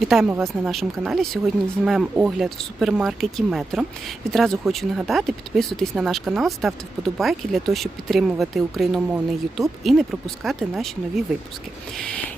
Вітаємо вас на нашому каналі. Сьогодні знімаємо огляд в супермаркеті Метро. Відразу хочу нагадати, підписуйтесь на наш канал, ставте вподобайки для того, щоб підтримувати україномовний YouTube і не пропускати наші нові випуски.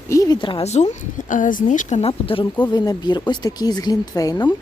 І відразу е, знижка на подарунковий набір. Ось такий з глінтвейном,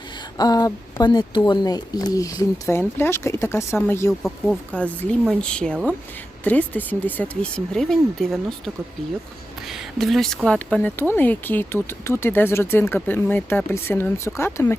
панетоне і глінтвейн пляшка. І така сама є упаковка з лімончело. 378 гривень 90 копійок. Дивлюсь склад панетони, який тут тут іде з родзинками та апельсиновими цукатами.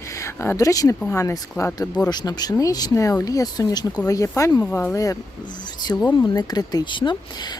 До речі, непоганий склад. Борошно пшеничне, олія соняшникова є пальмова, але в цілому не критично.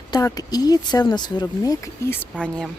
Так, і це в нас виробник Іспанія.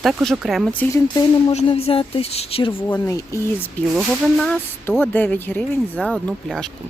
Також окремо ці глінтвейни можна взяти з червоний і з білого вина 109 гривень за одну пляшку.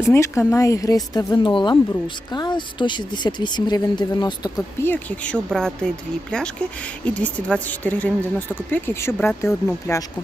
Знижка на ігристе вино ламбруска 168 гривень 90 копійок, якщо брати дві пляшки, і 224 гривень 90 копійок, якщо брати одну пляшку.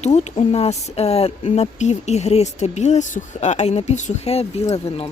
Тут у нас е, напівігристе біле, а й напівсухе біле вино.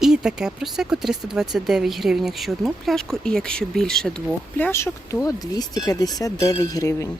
І таке просеко 329 гривень, якщо одну пляшку, і якщо більше двох пляшок, то 259 гривень.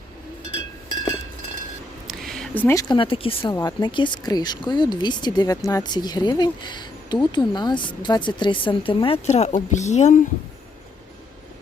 Знижка на такі салатники з кришкою 219 гривень. Тут у нас 23 см об'єм.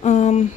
Ем,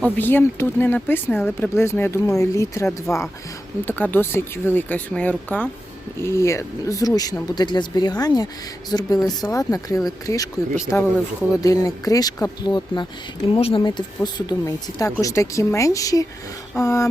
об'єм тут не написано, але приблизно, я думаю, літра 2. Ну, така досить велика ось моя рука. І зручно буде для зберігання. Зробили салат, накрили кришкою, Кришка поставили в холодильник. Кришка плотна і можна мити в посудомийці. Також такі менші. А,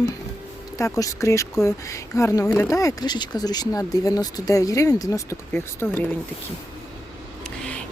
також з кришкою. Гарно виглядає. Кришечка зручна 99 гривень, 90 копійок, 100 гривень такі.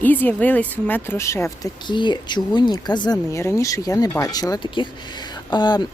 І з'явились в метро шеф такі чугунні казани. Раніше я не бачила таких.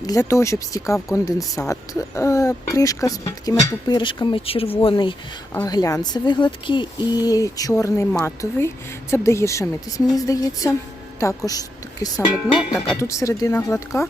Для того, щоб стікав конденсат, е, кришка з такими пупиришками, червоний глянцевий гладкий і чорний матовий. Це буде гірше митись, мені здається. Також таке саме дно. Так, а тут середина гладка.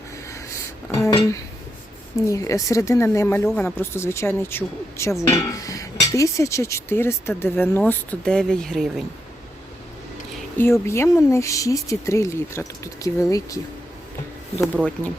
Ні, середина не мальована, просто звичайний чавун. 1499 гривень. І об'єм у них 6,3 літра, тобто такі великі, добротні.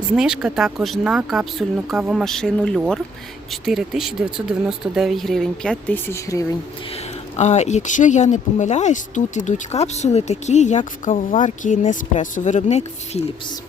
Знижка також на капсульну кавомашину Льор 4999 гривень, 5000 гривень. А якщо я не помиляюсь, тут ідуть капсули такі, як в кавоварці Неспресо, виробник Philips.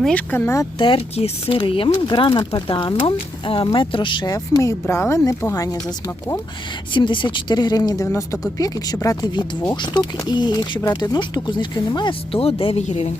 Знижка на терті сири, грана падано, е, метро шеф. Ми їх брали, непогані за смаком. 74 гривні 90 копійок, якщо брати від двох штук, і якщо брати одну штуку, знижки немає 109 гривень.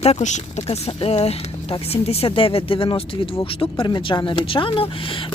Також така е, так, 79,90 від двох штук, парміджано ріджано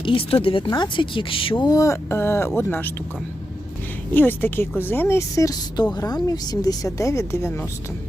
і 119, якщо е, одна штука. І ось такий козиний сир 100 грамів 79,90.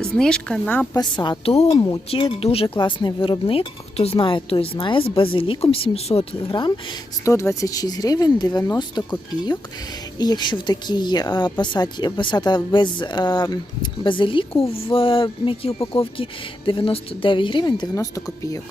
Знижка на пасату муті, дуже класний виробник. Хто знає, той знає. З базиліком 700 грам, 126 гривень 90 копійок. І якщо в такій е, пасаті, пасата без е, базиліку в е, м'якій упаковці 99 гривень 90 копійок.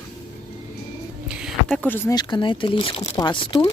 Також знижка на італійську пасту.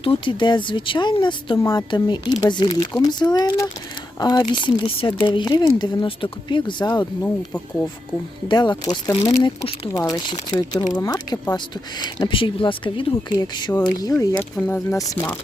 Тут іде звичайна з томатами і базиліком зелена. А, 89 гривень 90 копійок за одну упаковку. Дела Коста. Ми не куштували ще цієї торгової марки пасту. Напишіть, будь ласка, відгуки, якщо їли, як вона на смак.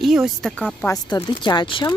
І ось така паста дитяча,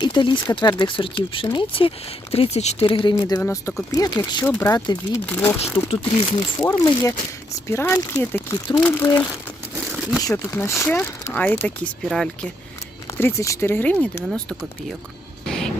італійська твердих сортів пшениці 34 гривні 90 копійок, якщо брати від двох штук. Тут різні форми є, спіральки, такі труби. І що тут у нас ще? А, і такі спіральки. 34 гривні 90 копійок.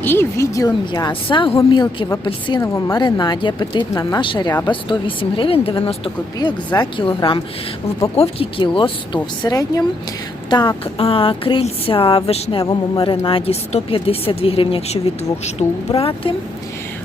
І відділ м'яса, гомілки в апельсиновому маринаді, апетитна наша ряба 108 гривень 90 копійок за кілограм. В упаковці кіло 100 в середньому. Так, крильця в вишневому маринаді 152 гривні, якщо від двох штук брати.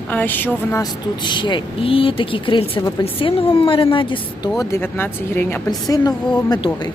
А що в нас тут ще? І такі крильця в апельсиновому маринаді 119 гривень. Апельсиново-медовий.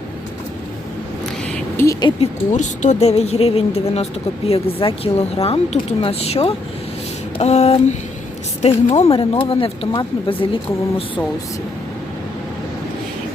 І епікур 109 гривень 90 копійок за кілограм. Тут у нас що? Е, стегно мариноване в томатно-базиліковому соусі.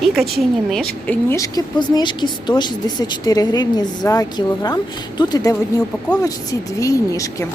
І качені ніжки по знижці 164 гривні за кілограм. Тут іде в одній упаковочці дві ніжки.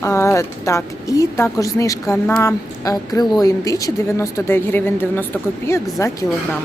А, так, і також знижка на е, крило індичі 99 гривень 90 копійок за кілограм.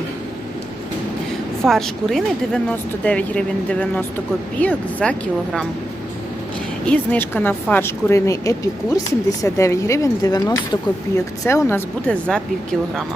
Фарш куриний 99 гривень 90 копійок за кілограм. І знижка на фарш куриний епікур 79 гривень 90 копійок. Це у нас буде за пів кілограма.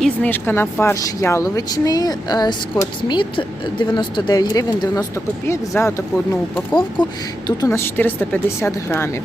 І знижка на фарш яловичний Скотт Сміт 99 гривень 90 копійок за таку одну упаковку. Тут у нас 450 грамів.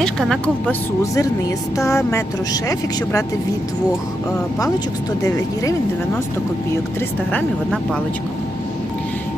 Знижка на ковбасу зерниста метро шеф, якщо брати від двох е, паличок 109 гривень 90 копійок, 300 грамів одна паличка.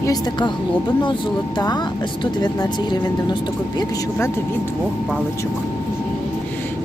І ось така глобино золота 119 гривень 90 копійок, якщо брати від двох паличок.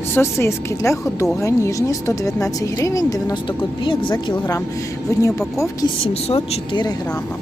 Сосиски для ходога ніжні 119 гривень 90 копійок за кілограм. В одній упаковці 704 грама.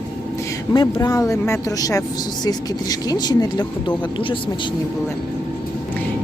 Ми брали метро шеф сосиски трішки інші, не для ходога, дуже смачні були.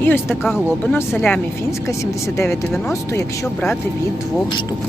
І ось така глобина, салямі фінська 79,90, якщо брати від двох штук.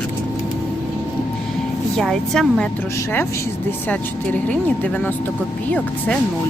Яйця метро шеф 64 гривні 90 копійок, це 0.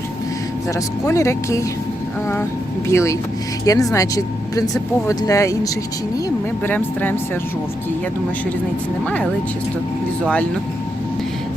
Зараз колір який а, білий. Я не знаю, чи принципово для інших чи ні. Ми беремо, стараємося жовті. Я думаю, що різниці немає, але чисто візуально.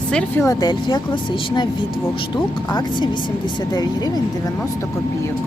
Сир Філадельфія класична від двох штук, акція 89 гривень 90 копійок.